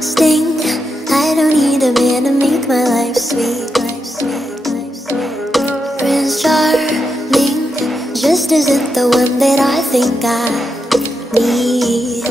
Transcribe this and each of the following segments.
sting. I don't need a man to make my life sweet. Prince Charming just isn't the one that I think I need.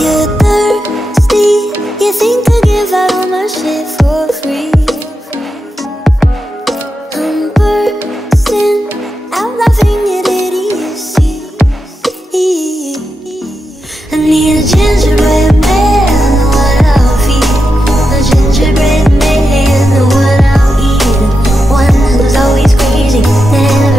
You're thirsty, you think I give out all my shit for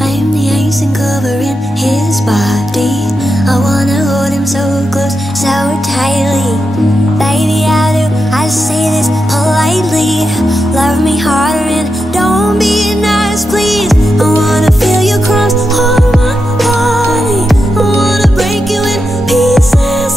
I'm the icing covering his body. I wanna hold him so close, so tightly. Baby, I do. I say this politely. Love me harder and don't be nice, please. I wanna feel your crumbs on my body. I wanna break you in pieces.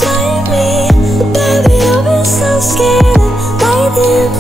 Baby, I've been so scared of.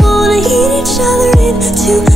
Wanna heat each other into.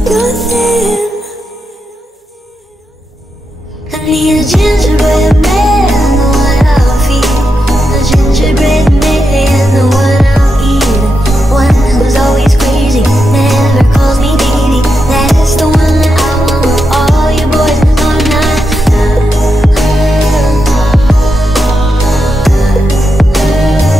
ginger